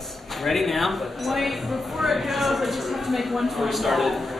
sequence. Ready now? Wait, before it goes, I just have to make one We phone started. call.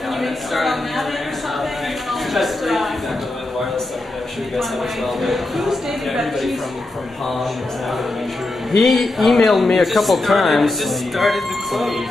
Can you make start on that end or something? And then I'll Just just, uh, wireless I'm sure you guys make my have as well. Who's David you everybody from, from Palm is now going to be true. He emailed me a Just couple started- times. Just started to close.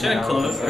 Should have closed.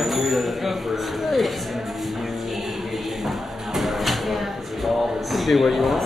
You do what you want.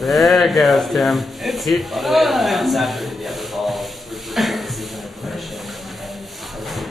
There it goes, Tim. He- Saturated the other ball with receiving information and hopefully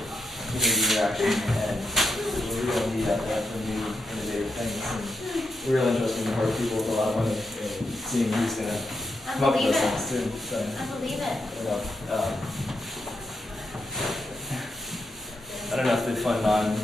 community interaction and we really need that there for new innovative things and real interesting to hard people with a lot of money and seeing who's gonna come up with those things too. So, I believe it. you know, um, I don't know if they fund on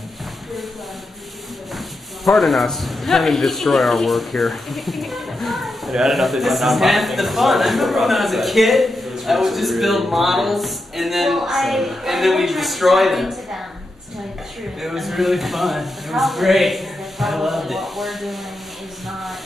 Pardon us. Trying to destroy our work here. I don't know if This is fund half the fun. I remember when I was a kid, I would just really- build models and then Well, I, and then we destroy them. To them, to the truth. It was really fun. The It was great. is that I probably loved it. what we're doing is not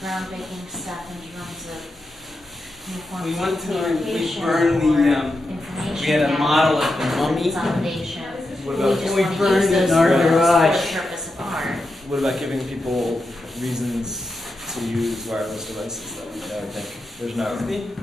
groundbreaking stuff in terms of We went to our- we burned the, um, we had a model of the mummy. Consolidation. What We about- We wanna burned it in our garage. For the purpose of art. What about giving people reasons to use wireless devices though? You know, I think there's no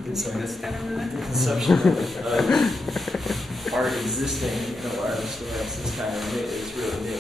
it's a This guy over there? conception of art existing in a wireless device is kind of new, it's really new.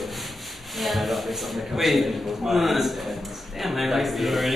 And I don't think something that comes Wait, to people's hmm. minds and Damn, I that missed could be it already.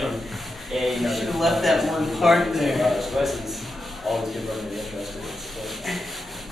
A, You should have left that one part there. Wireless devices always give everybody interest in it's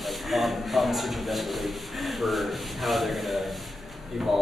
like common, common searching desperately for how they're gonna evolve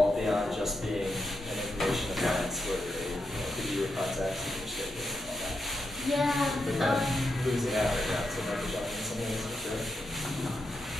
beyond just being an information appliance where they, you know, give you your contacts and your schedule and all that. Yeah, then losing out right now to Microsoft and something is for sure.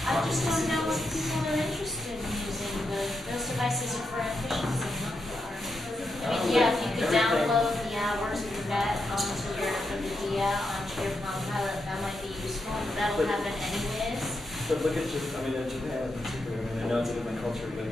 I just don't know if people are interested in using the, those devices are for efficiency, not for art. I mean, yeah, if you could download the hours of the vet onto your, or the DIA onto your Palm Pilot, that might be useful, but that'll happen anyways. But look at just, I mean, in Japan in particular, I mean, I know it's a different culture, but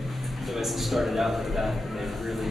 devices started out like that and they've really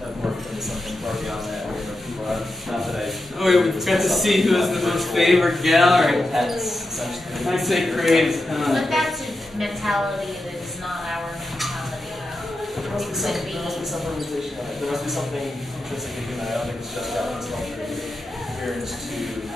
have morphed into something far beyond that. You know, people have, not that I. Oh, we got to see who was the most favored gallery. Pets, essentially. I say creative. But that's a mentality that is not our mentality. It There must be some, there must be be, some limitation on it. There must be something intrinsic in human. I don't think it's just Japanese culture. Yearns to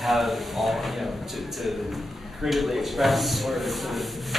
have all, you know, to, to creatively express or to,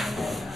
um,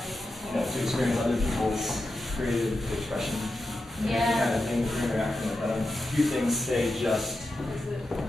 you know, to experience other people's creative expression. and Yeah. Kind of thing for interacting with. I don't, few things stay just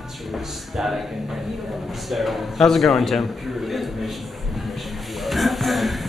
sort of static and, and, and sterile. How's it going, Tim? Purely information, information. pure.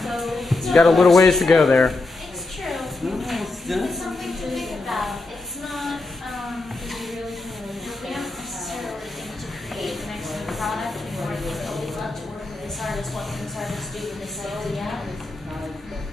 so. You got a little ways to go there. It's true. Almost. It's something to think about. It's not, um, we don't necessarily think to create the next new product. We more think, oh, we love to work with this artist, what can this artist do with this idea?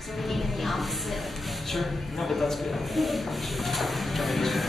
So we think in the opposite. Sure, no, but that's good.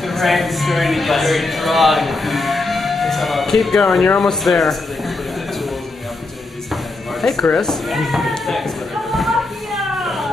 The rank is starting to get very dry. Keep going. You're almost there. So they can put in the tools and the opportunities and kind of Hey, Chris. things, whether they're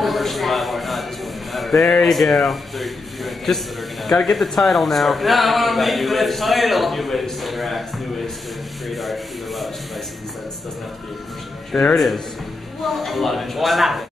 commercially viable or not, doesn't really matter. There you go. They're doing things Just that are gonna gotta get the title now. Now I want to make new you a title. New ways to interact, new ways to create art through the wireless devices. That doesn't have to be a commercial. There it is. Well, A lot of interest. Why not?